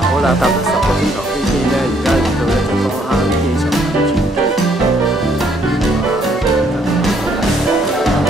好啦，搭咗十個鐘頭飛機咧，而家嚟到咧就講下啲機場轉機。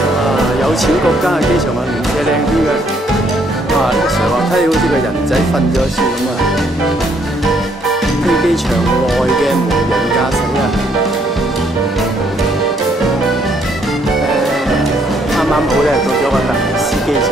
啊，有錢國家嘅機場啊，零舍靚啲嘅。哇！呢個上滑梯好似個人仔瞓咗一次咁啊！飛機場內嘅無人駕啱啱好咧到咗個特尼斯機場。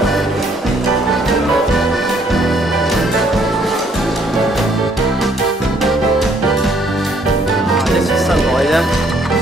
啊！一室外咧，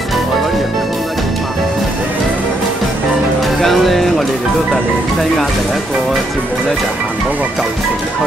室外嗰啲陽光咧幾猛。而家咧，我哋嚟到特尼西亞第一個節目咧，就係行嗰個舊城區。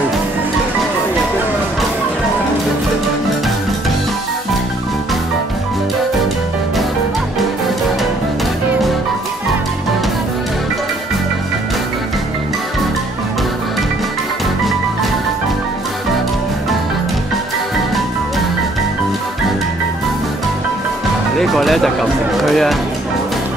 呢個咧就舊城區啊，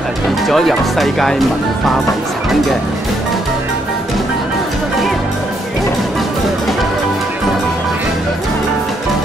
誒列咗入世界文化遺產嘅。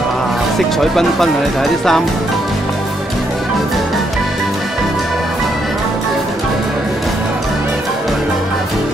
哇！色彩繽紛啊！你睇下啲衫。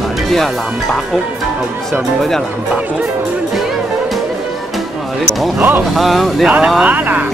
嗱，呢啲係藍白屋，後上面嗰啲係藍白屋。啊！你講好啊，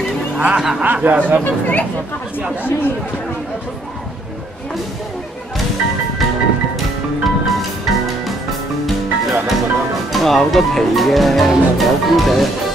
啊。哇！好多皮嘅木偶公仔。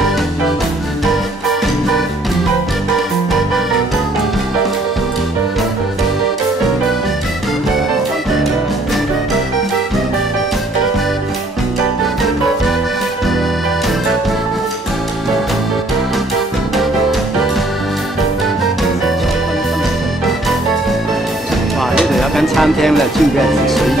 間餐廳咧，專俾人食水煙。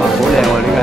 好靚喎呢間。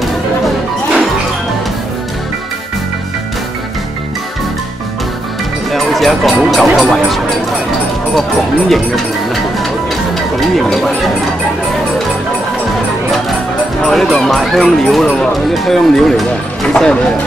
咧好似一個好舊嘅圍牆，嗰個拱形嘅門啊，拱形嘅圍牆。哦，呢度卖香料咯喎，嗰啲香料嚟嘅，几犀利啊！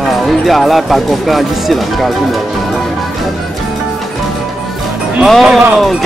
哇，好似啲阿拉伯国家伊斯兰教先有。哦，OK，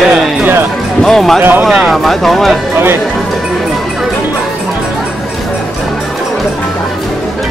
好买糖啦，买糖啦，OK。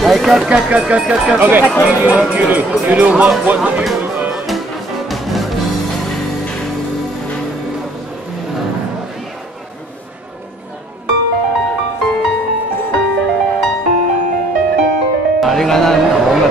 系 cut cut cut cut cut cut。 Okay, you do, you do, you do what, what you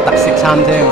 特色餐廳啊！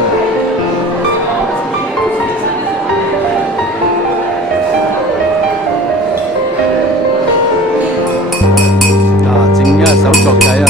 啊，整一手作仔啊！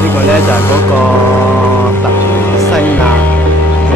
呢個咧就係嗰個特西亞嘅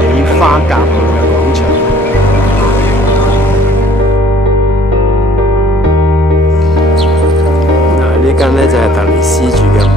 梨花革呢間咧就係特尼斯住嘅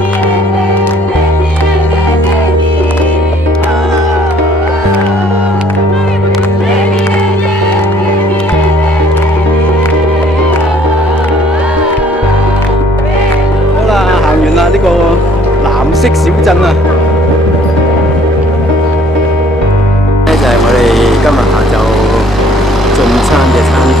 餐餐廳。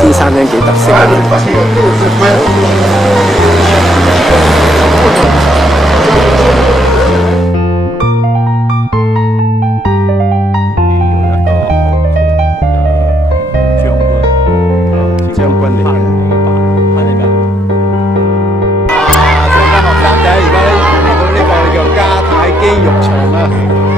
天餐廳幾特色啊！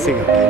Sigue.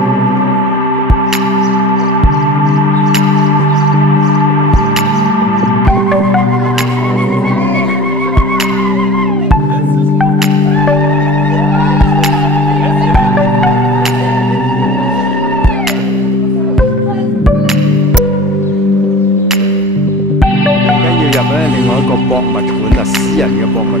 咧另外一个博物馆啊，私人嘅博物馆。